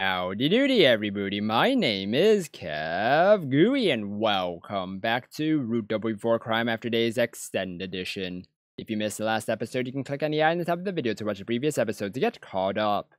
Howdy doody everybody, my name is KevGuuey and welcome back to Root Double Before Crime After Days Extended Edition. If you missed the last episode, you can click on the eye on the top of the video to watch the previous episode to get caught up.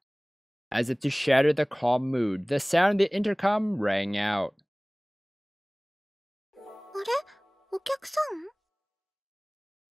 As if to shatter the calm mood, the sound of the intercom rang out.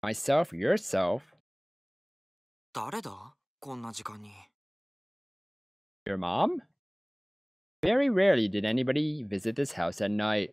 Myself, yourself. Your mom? Very rarely did anybody visit this house at night.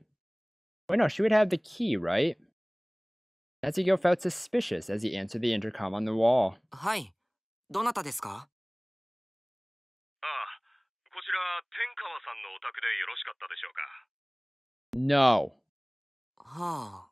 Wait, no, she would have the key, right? Natsuko felt suspicious as he answered the intercom on the wall. はい。どなたですかああ、こちら天川さんのお宅でよろしかったでしょうか。 No. はあ。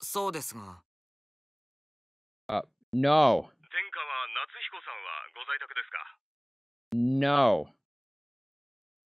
そうですが。 No. 天川夏彦さんはご在宅ですか No.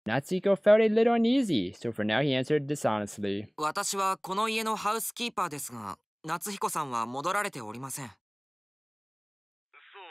Natsuko felt a little uneasy, so for now he answered dishonestly. 私はこの家のハウスキーパーですが、夏彦さんは戻られておりません。そう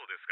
です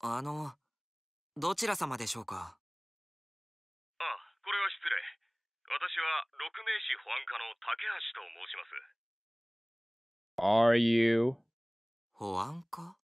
か。あの、どちら様でしょうか？ああ、これは失礼。私は六名士保安課の竹橋と申します。Are you? 保安課？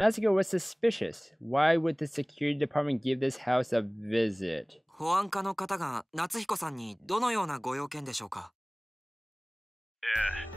Natsuko was suspicious? Why would the security department give this house a visit? 保安課の方が夏彦さんにどのようなご用件でしょうか？ええ、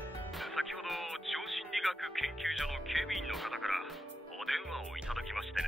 先ほど超心理学研究所の警備員の方からお電話をいただきましてね。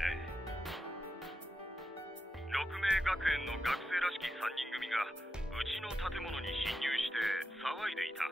六名学園の学生らしき三人組がうちの建物に侵入して騒いでいた。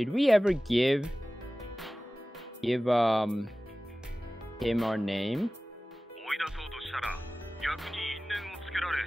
Did we ever give give um him our name? 追い出そうとしたら逆に因縁をつけられ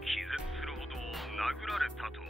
気絶するほど殴られたと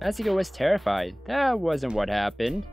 Natsuko was terrified. That wasn't what happened.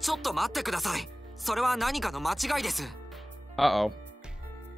ちょっと待ってください。それは何かの間違いです。 Uh oh.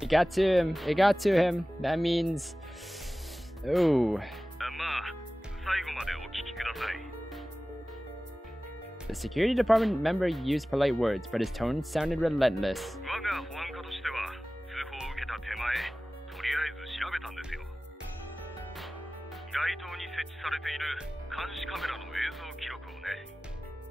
It got to him. It got to him. That means. Oh. The security department member used polite words, but his tone sounded relentless.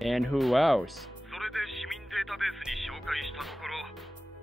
And who else? それで市民データベースに紹介したところ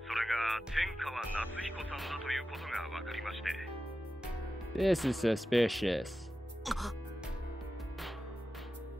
それが天川夏彦さんだということが分かりまして This is suspicious.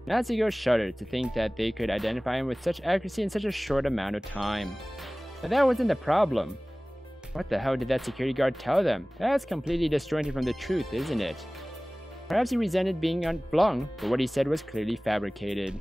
Natsuko shuddered to think that they could identify him with such accuracy in such a short amount of time. But that wasn't the problem. What the hell did that security guard tell them? That's completely disjointed from the truth, isn't it? Perhaps he resented being unflung, but what he said was clearly fabricated.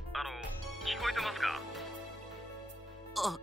あ、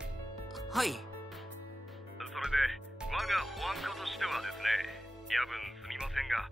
はい。それで我が保安課としてはですね夜分すみませんが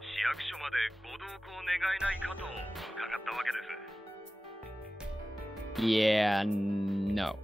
市役所までご同行願えないかと伺ったわけです Yeah, no.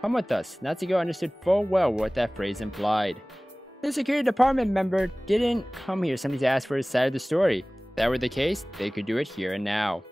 Come with us. Natsuko understood full well what that phrase implied. The security department member didn't come here simply to ask for his side of the story. If that were the case, they could do it here and now.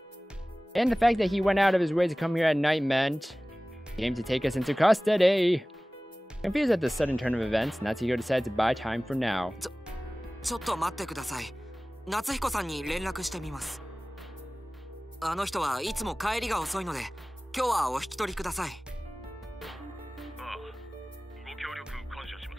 And the fact that he went out of his way to come here at night meant he came to take us into custody. Confused at the sudden turn of events, Natsuko decided to buy time for now. ちょっと待ってください。夏彦さんに連絡してみます。あの人はいつも帰りが遅いので、今日はお引き取りください。ああご協力感謝しま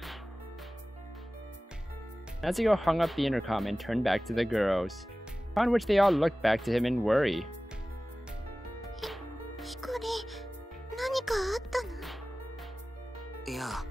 す Natsuko hung up the intercom and turned back to the girls, upon which they all looked back to him in worry. いや、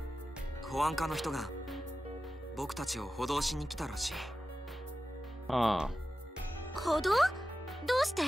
保安課の人が僕たちを補導しに来たらしい。Huh. 歩道どうして？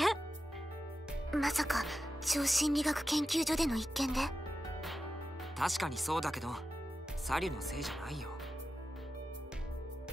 まさか超心理学研究所での一件で？確かにそうだけど、サリュのせいじゃないよ。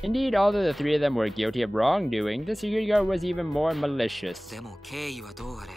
Indeed, although the three of them were guilty of wrongdoing, the security guard was even more malicious. でも経緯はどうあれ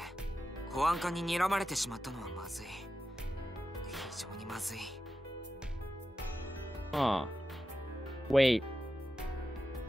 保安課に睨まれてしまったのはまずい非常にまずい Huh. Wait.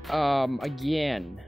Um, again.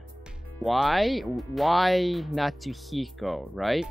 Why? Why Natsuhiko, right?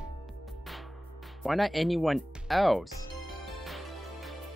Why not anyone else?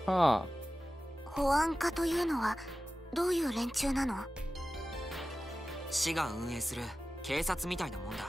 Huh. 保安課というのはどういう連中なの市が運営する警察みたいなもんだ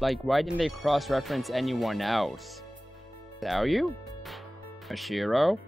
Like, why didn't they cross reference anyone else? Saoyu? Ashiro?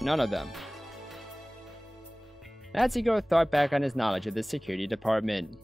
None of them. Natsuko thought back on his knowledge of the security department.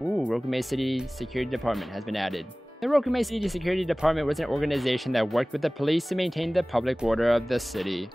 Ooh, Rokume City Security Department has been added. The Rokume City Security Department was an organization that worked with the police to maintain the public order of the city.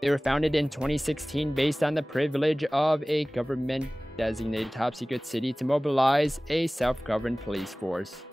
They were founded in 2016 based on the privilege of a government designated top secret city to mobilize a self governed police force.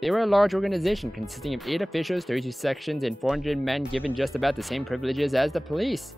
They were a large organization consisting of 8 officials, 32 sections, and 400 men given just about the same privileges as the police.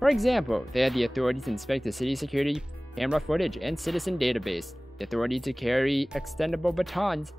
For example, they had the authority to inspect the city security camera footage and citizen database, the authority to carry extendable batons,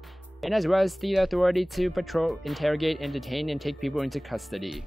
and as well as the authority to patrol, interrogate, and detain and take people into custody.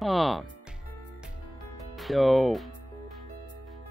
Huh. So,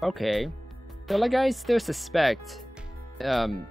okay. So, like I still suspect, um,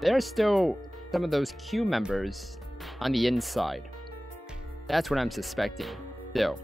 there are still some of those Q members on the inside. That's what I'm suspecting, still.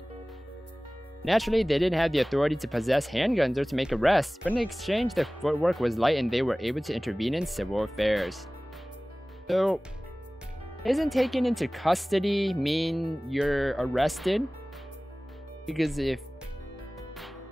Naturally, they didn't have the authority to possess handguns or to make arrests, but in exchange, their footwork was light and they were able to intervene in civil affairs. So, isn't taken into custody mean you're arrested? Because if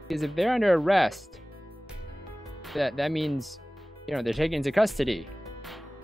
because if they're under arrest, that that means you know they're taken into custody.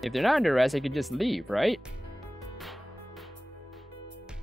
If they're not under arrest, they could just leave, right?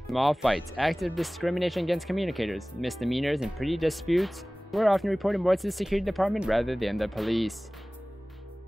Small fights, active discrimination against communicators, misdemeanors, and petty disputes were often reported more to the security department rather than the police.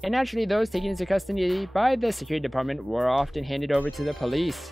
And naturally, those taken into custody by the security department were often handed over to the police.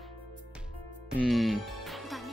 うだぞ Hmm. だね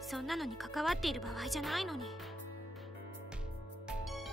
そんなのに関わっている場合じゃないのに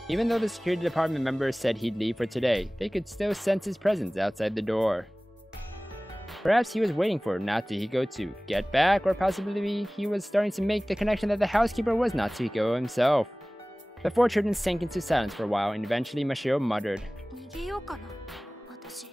Even though the security department members said he'd leave for today, they could still sense his presence outside the door. Perhaps he was waiting for Natsuhiko to get back, or possibly he was starting to make the connection that the housekeeper was Natsuhiko himself. The four children sank into silence for a while, and eventually Mashiro muttered, 逃げようかな私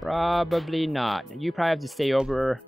Probably not. You probably have to stay over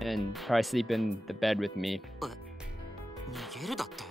and probably sleep in the bed with me. 逃げるだって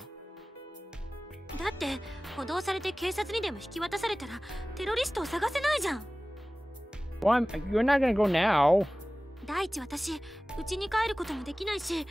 だって補導されて警察にでも引き渡されたらテロリストを探せないじゃん Well, I'm, you're not gonna go now. 第一私家に帰ることもできないし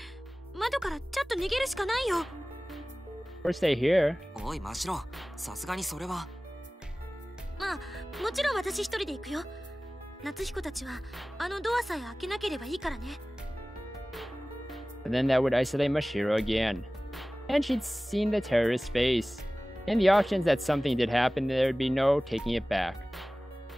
窓からちょっと逃げるしかないよ Or stay here. おい真白さすがにそれはまあもちろん私一人で行くよ夏彦たちはあのドアさえ開けなければいいからね But then that would isolate Mashiro again. And she'd seen the terrorist's face. In the auctions that something did happen, there'd be no taking it back.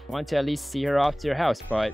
I Want to at least see her off to her house, but...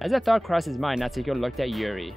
As a thought crossed his mind, Natsuko looked at Yuri.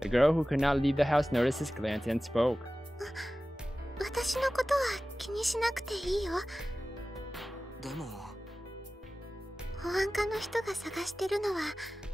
The girl who could not leave the house noticed his glance and spoke.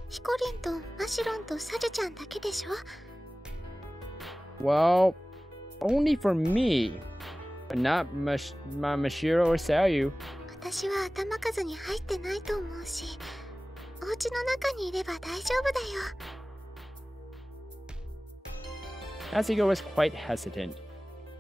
私のことは気にしなくていいよでも保安課の人が探してるのはヒコリンとマシロンとサジュちゃんだけでしょ Well, only for me. But not Mash- Ma- Mashiro or Sayu. 私は頭数に入ってないと思うしお家の中にいれば大丈夫だよ Natsuko was quite hesitant.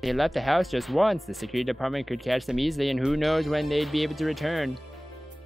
They left the house just once, the security department could catch them easily, and who knows when they'd be able to return.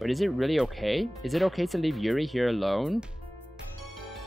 But is it really okay? Is it okay to leave Yuri here alone?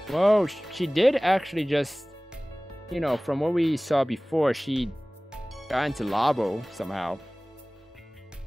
Whoa, she did actually just, you know, from what we saw before, she got into Labo somehow.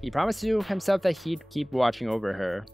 He promised to himself that he'd keep watching over her.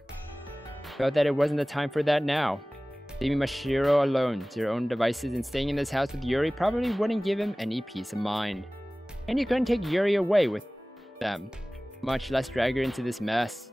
Felt that it wasn't the time for that now. Leaving Mashiro alone to her own devices and staying in this house with Yuri probably wouldn't give him any peace of mind. And he couldn't take Yuri away with them, much less drag her into this mess.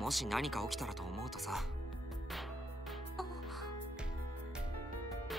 もし何か起きたらと思うとさ。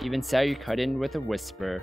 Even Sayu cut in with a whisper.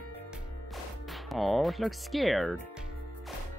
Oh, looks scared.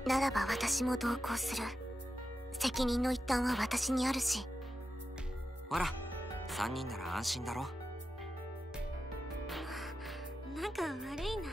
ならば私も同行する。責任の一端は私にあるし。ほら3人なら安心だろ。なんか悪いな。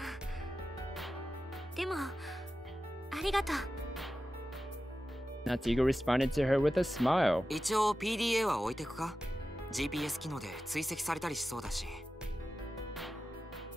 でもありがとう Natsuhiko responded to her with a smile. 一応 PDA は置いてくか GPS 機能で追跡されたりしそうだし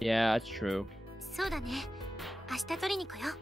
Yeah, that's true. そうだね明日取りに来よう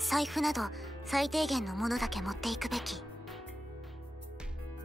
財布など最低限のものだけ持っていくべき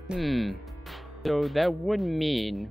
Hmm. So that would mean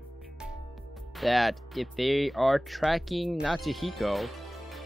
that if they are tracking Natsuhiko,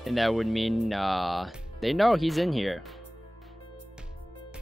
then that would mean uh, they know he's in here.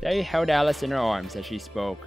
They held Alice in her arms as she spoke.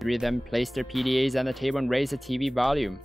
Three of them placed their PDAs on the table and raised the TV volume.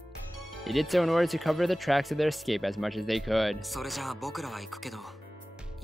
They did so in order to cover the tracks of their escape as much as they could. それじゃあ僕らは行くけど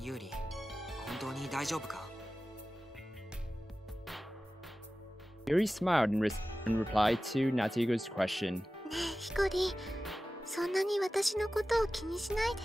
ユーリ本当に大丈夫か Yuri smiled in, res- in reply to Natsuhiko's question. ねえヒコリそんなに私のことを気にしないで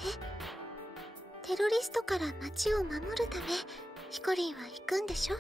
テロリストから町を守るため ヒコリンは行くんでしょ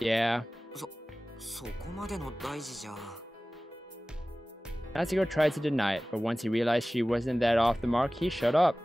Yeah. そこまでの大事じゃ Natsuko tried to deny it, but once he realized she wasn't that off the mark, he shut up.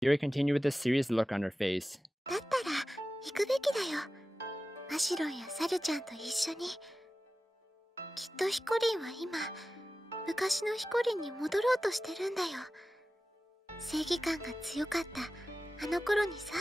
Yuri continued with a serious look on her face. だったら行くべきだよマシロンやサルちゃんと一緒にきっとヒコリンは今昔のヒコリンに戻ろうとしてるんだよ正義感が強かったあの頃にさ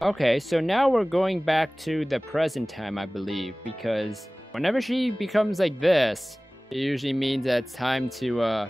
Okay, so now we're going back to the present time, I believe, because whenever she becomes like this, it usually means that it's time to uh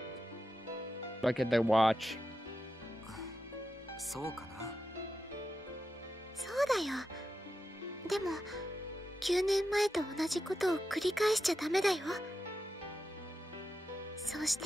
look at the watch. そうかなそうだよでも9年前と同じことを繰り返しちゃダメだよそうして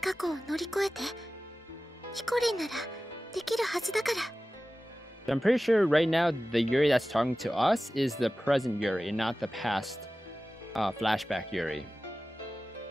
過去を乗り越えてヒコリンならできるはずだから So I'm pretty sure right now the Yuri that's talking to us is the present Yuri and not the past uh, flashback Yuri.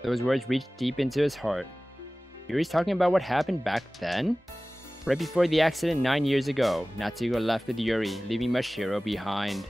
Those words reached deep into his heart. Yuri's talking about what happened back then? Right before the accident nine years ago, Natsuko left with Yuri, leaving Mashiro behind.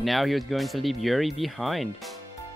Now he was going to leave Yuri behind.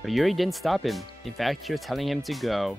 But Yuri didn't stop him. In fact, she was telling him to go,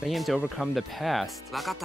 telling him to overcome the past. 分か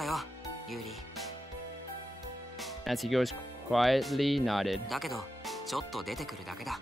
quietly nodded. だけど、ちょっと出てくるだけだ。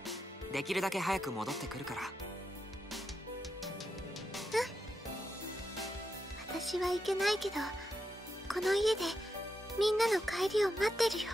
できるだけ早く戻ってくるから。うん。私は行けないけど、この家でみんなの帰りを待ってるよ。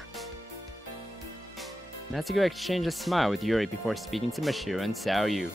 Natsugo exchanged a smile with Yuri before speaking to Mashiro and Sayu.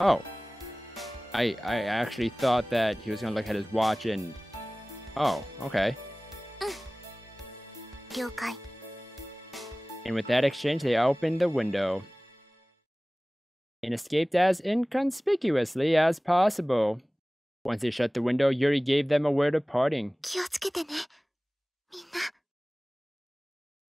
Oh, I, I actually thought that he was going to look at his watch and... Oh, okay. And with that exchange, they opened the window and escaped as inconspicuously as possible. Once they shut the window, Yuri gave them a word of parting.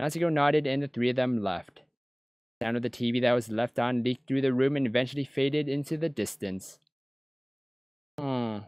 Natsuko nodded and the three of them left. The sound of the TV that was left on leaked through the room and eventually faded into the distance. Hmm.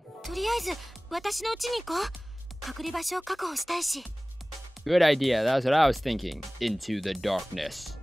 Good idea, that's what I was thinking. Into the darkness.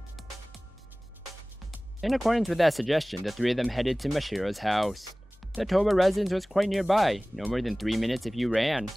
In accordance with that suggestion, the three of them headed to Mashiro's house. The Toba residence was quite nearby, no more than three minutes if you ran.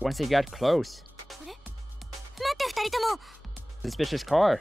Once they got close, 待って二人とも suspicious car.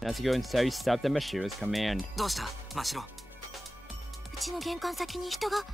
Natsuko and Sayu stopped at Mashiro's command. どうした真城うちの玄関先に人が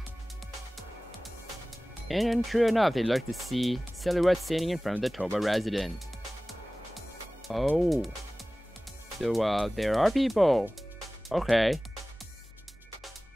And true enough, they looked to see Silhouette standing in front of the Toba resident. Oh. So, uh, there are people. Okay.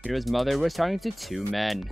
Hiro's mother was talking to two men.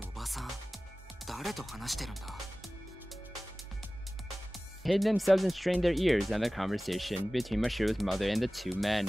Hid themselves and strained their ears on the conversation between Mashiro's mother and the two men.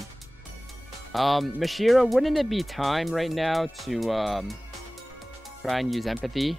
Um, Mashiro, wouldn't it be time right now to, um, try and use empathy?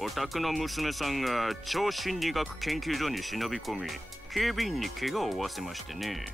お宅の娘さんが超心理学研究所に忍び込み警備員に怪我を負わせましてね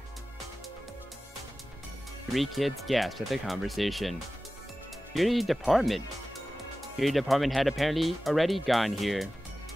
Three kids gasped at the conversation. Security department. Security department had apparently already gone here.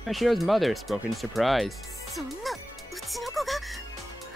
Mashiro's mother spoke in surprise. そんなうちの子が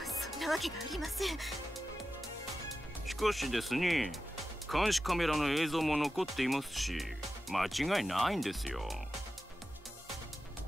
そんなわけがありませんしかしですね監視カメラの映像も残っていますし間違いないんですよ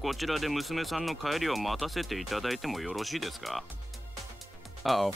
こちらで娘さんの帰りを待たせていただいてもよろしいですか？Uh oh.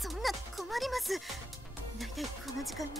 そんな困ります。大体この時間に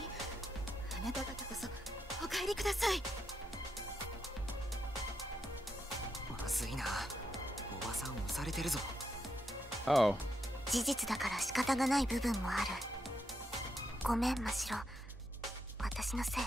あなた方こそお帰りください。まずいな。おばさん押されてるぞ。Oh. 事実だから仕方がない部分もある。ごめん真白。私のせい。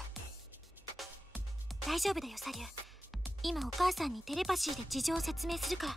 大丈夫だよサリュー 今お母さんにテレパシーで事情を説明するから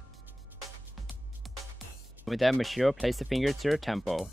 With that, Mashiro placed a finger to her temple.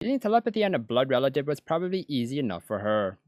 Getting telepathy on a blood relative was probably easy enough for her.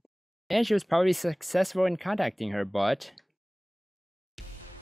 And she was probably successful in contacting her, but...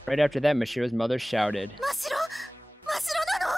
Right after that, Mashiro's mother shouted, 真っ白真っ白なの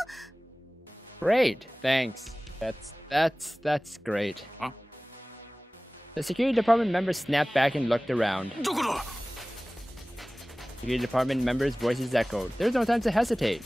Great, thanks. That's that's that's great. Huh? The security department member snapped back and looked around. Security department members' voices echoed. There's no time to hesitate.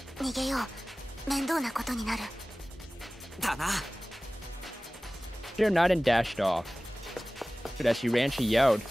She nodded and dashed off. But as she ran, she yelled.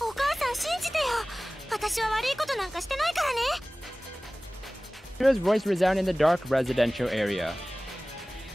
Shira's voice resounded in the dark residential area.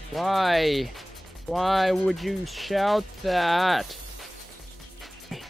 Why? Why would you shout that?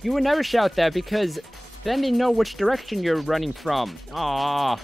You would never shout that because then they know which direction you're running from. Ah.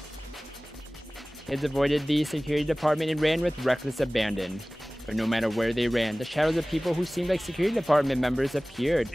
Kids avoided the security department and ran with reckless abandon. But no matter where they ran, the shadows of people who seemed like security department members appeared.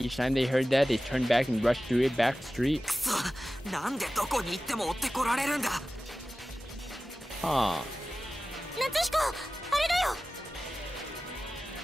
Each time they heard that, they turned back and rushed through a back street. Huh.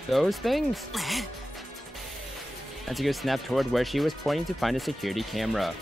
Those things? Natsuko snapped toward where she was pointing to find a security camera.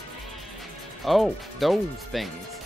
Oh, those things.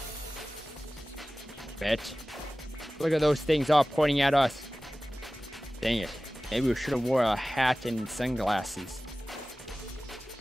Bitch. Look at those things all pointing at us. Dang it. Maybe we should have wore a hat and sunglasses.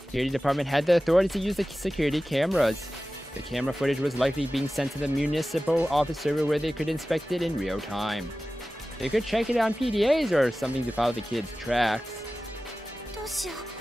Security department had the authority to use the security cameras. The camera footage was likely being sent to the municipal office server where they could inspect it in real time. They could check it on PDAs or something to follow the kids' tracks. どうしよう捕まっちゃうよ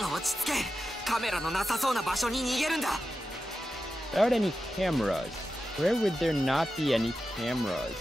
落ち着けカメラのなさそうな場所に逃げるんだ Without any cameras, where would there not be any cameras?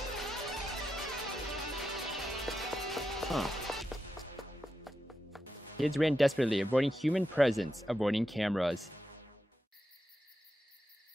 Huh. Kids ran desperately, avoiding human presence, avoiding cameras.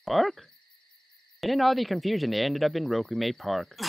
Park? And in all the confusion, they ended up in Rokume Park.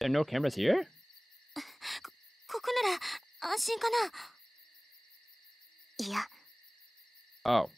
There are no cameras here? Oh.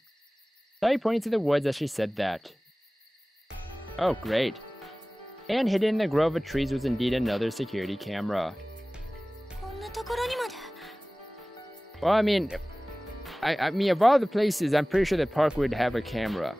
Sayu pointed to the woods as she said that. Oh, great. And hidden in the grove of trees was indeed another security camera. Well, I mean, I, I mean, of all the places, I'm pretty sure the park would have a camera.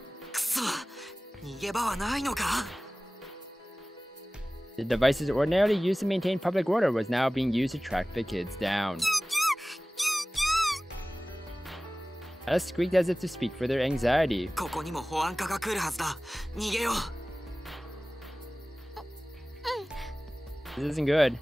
The devices ordinarily used to maintain public order was now being used to track the kids down. Alice squeaked as if to speak for their anxiety. This isn't good.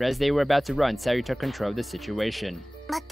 As they were about to run, Sayu took control of the situation. Wait,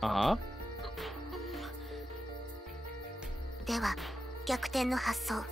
待って二人ともえ保安課の連中はカメラの映像を見て私たちを追っているんでしょ Uh huh. では逆転の発想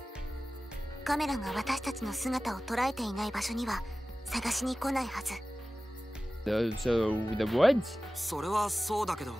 カメラが私たちの姿を捉えていない場所には探しに来ないはず So, so the woods? それはそうだけど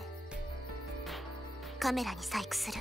カメラに細工する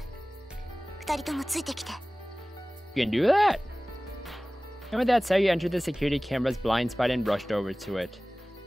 二人ともついてきて You can do that? And with that, Sayu entered the security camera's blind spot and rushed over to it.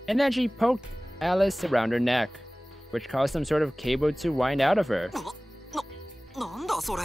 And then she poked Alice around her neck, Which caused some sort of cable to wind out of her. ななんだそれ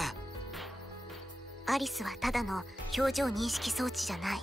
アリスはただの表情認識装置じゃない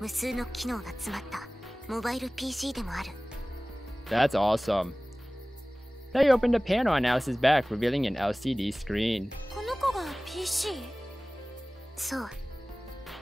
無数の機能が詰まったモバイル PC でもある That's awesome. Sayu opened a panel on Alice's back, revealing an LCD screen. この子が PC? そう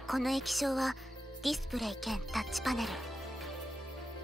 この液晶はディスプレイ兼タッチパネル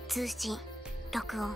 通信録音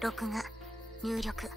録画入力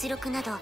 出力など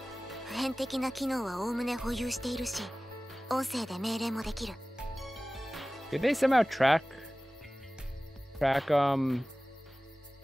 普遍的な機能はおおむね保有しているし音声で命令もできる Did they somehow track track um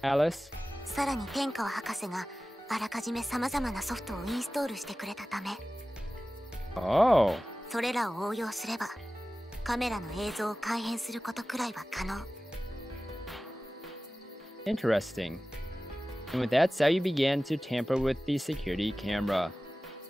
Alice? さらに天川博士があらかじめ様々なソフトをインストールしてくれたため Oh. それらを応用すればカメラの映像を改変することくらいは可能 Interesting. And with that, Sayu began to tamper with the security camera.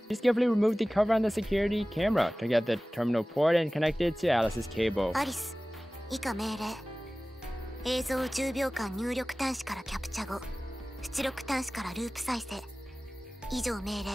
She skillfully removed the cover on the security camera, took out the terminal port, and connected it to Alice's cable. アリス以下命令映像を10秒間入力端子からキャプチャ後出力端子からループ再生以上命令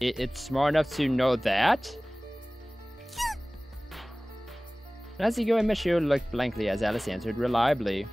It, it's smart enough to know that? Natsuko and Michiru looked blankly as Alice answered reliably.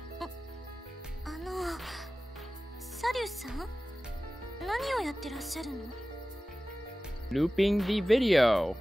しゃるの？Looping the video.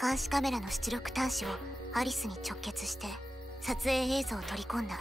監視カメラの出力端子をアリスに直結して撮影映像を取り込んだ。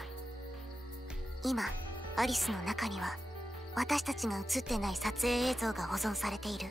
今アリスの中には私たちが映ってない撮影映像が保存されている。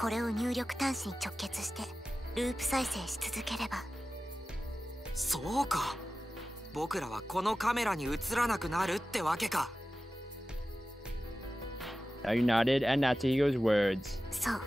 これを入力端子に直結してループ再生し続ければ。そうか。僕らはこのカメラに映らなくなるってわけか I nodded at Natsuhiko's words. そう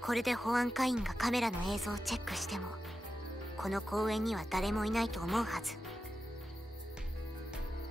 これで保安課員がカメラの映像をチェックしてもこの公園には誰もいないと思うはず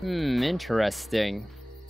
Hmm, interesting.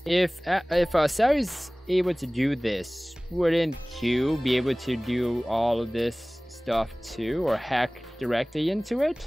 If uh, if uh, Sari's able to do this, wouldn't Q be able to do all of this stuff too, or hack directly into it?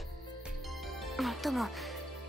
もっとも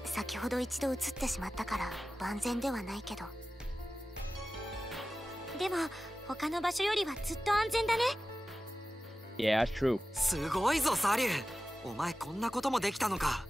先ほど一度映ってしまったから万全ではないけどでも他の場所よりはずっと安全だね。Yeah, that's true. すごいぞサリュー。お前こんなこともできたのか。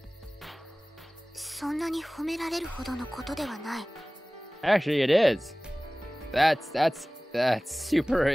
そんなに褒められるほどのことではない。Actually, it is. That's that's that's super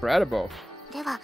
incredible. では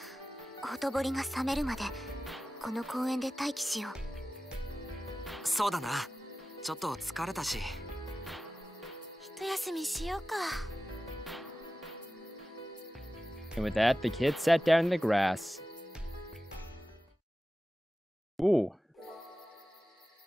ほとぼりが冷めるまでこの公園で待機しよう。そうだな。ちょっと疲れたし。一休みしようか And with that, the kids sat down in the grass. Ooh.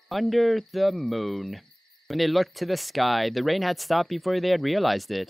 Under the moon. When they looked to the sky, the rain had stopped before they had realized it.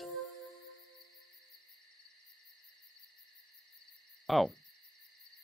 Oh.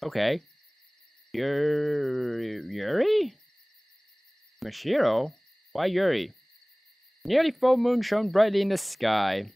Okay. Yuri? Yuri? Mashiro? Why Yuri? Nearly full moon shone brightly in the sky.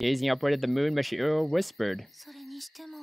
Gazing upward at the moon, Mashiro whispered. それにしても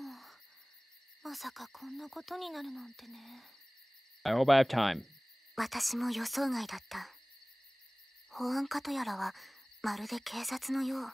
まさかこんなことになるなんてね I hope I have time. 私も予想外だった保安課とやらはまるで警察のよう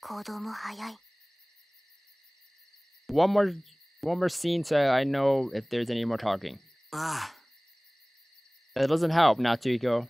行動も早い One more, one more scene so I know if there's any more talking. あ That doesn't help, Natsuko.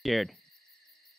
Scared.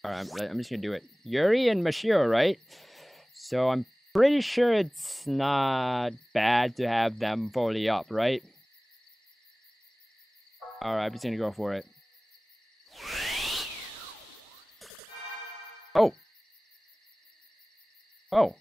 Alright, I'm, I'm just gonna do it. Yuri and Mashiro, right? So I'm pretty sure it's not bad to have them fully up, right? Alright, I'm just gonna go for it. Oh. Oh.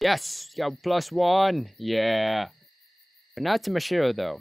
Yes, got plus one. Yeah. But not to Mashiro though.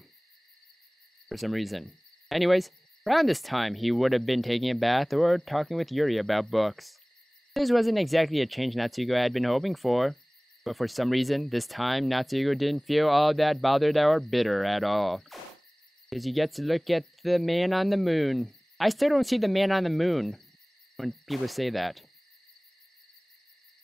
For some reason. Anyways, around this time he would have been taking a bath or talking with Yuri about books. This wasn't exactly a change Natsuko had been hoping for, but for some reason, this time Natsuko didn't feel all that bothered or bitter at all. Because you get to look at the man on the moon. I still don't see the man on the moon when people say that.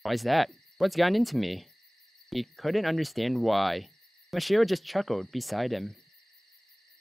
Why's that? What's gotten into me? He couldn't understand why. Mashiro just chuckled beside him.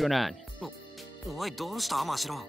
going on? おいどうしたマシロ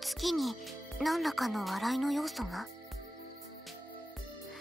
月に何らかの笑いの要素が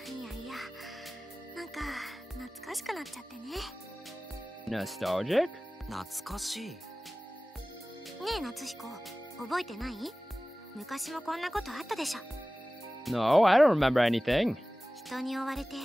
いやいやなんか懐かしくなっちゃってね Nostalgic? 懐かしいねえ夏彦覚えてない昔もこんなことあったでしょ No, I don't remember anything. 人に追われて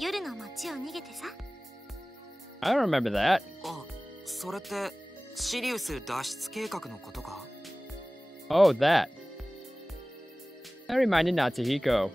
夜の街を逃げてさ I don't remember that. あ それってシリウス脱出計画のことか Oh, that. I reminded Natsuhiko.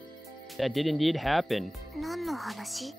That did indeed happen. 何の話い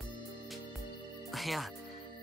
や、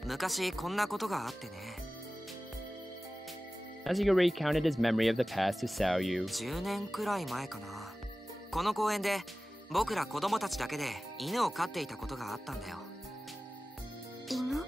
昔こんなことがあってね。Natsuhiko recounted his memory of the past to Sayu. 10年くらい前かな。この公園で僕ら子供たちだけで犬を飼っていたことがあったんだよ。犬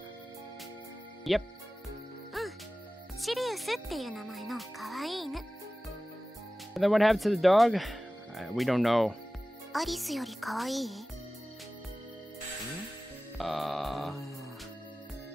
Yep, シリウスっていう名前の可愛い犬 And then what happened to the dog? Uh, we don't know. アリスより可愛い Uh,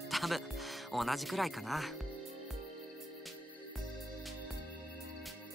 多分同じくらいかな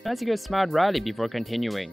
Natsuko smiled wryly before continuing.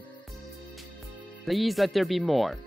Please let there be more.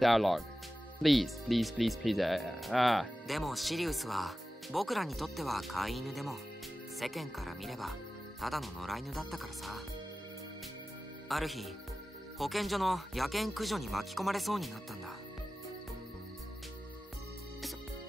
Dialogue. Please, please, please, please. Uh, ah. でもシリウスは僕らにとっては飼い犬でも 世間から見ればただの野良犬だったからさある日保健所の野犬駆除に巻き込まれそうになったんだ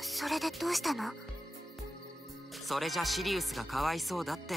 それでどうしたの？それじゃシリウスがかわいそうだって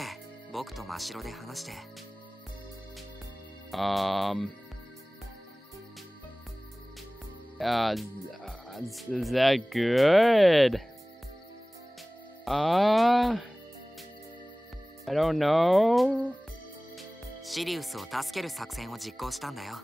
僕と真っ白で話して Um. Uh, is, is that good? Uh. I don't know. シリウスを助ける作戦を実行したんだよ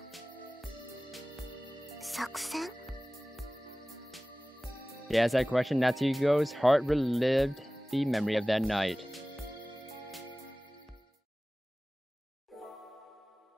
作戦 Yeah, as I questioned Natsuko's heart relived the memory of that night.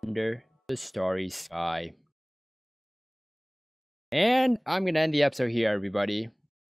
Under the starry sky. And I'm gonna end the episode here, everybody.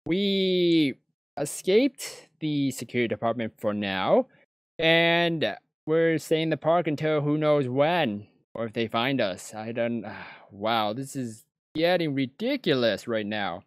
We escaped the security department for now, and uh, we're staying in the park until who knows when, or if they find us. I don't. Wow, this is getting ridiculous right now.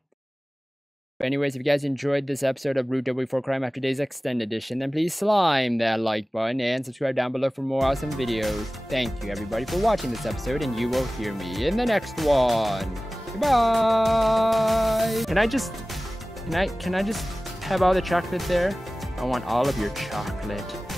But anyways, if you guys enjoyed this episode of Root Double Before Crime After Days Extended Edition, then please slime that like button and subscribe down below for more awesome videos. Thank you everybody for watching this episode, and you will hear me in the next one. Goodbye. Can I just, can I, can I just have all the chocolate there? I want all of your chocolate.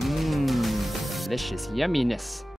Mmm, delicious yumminess.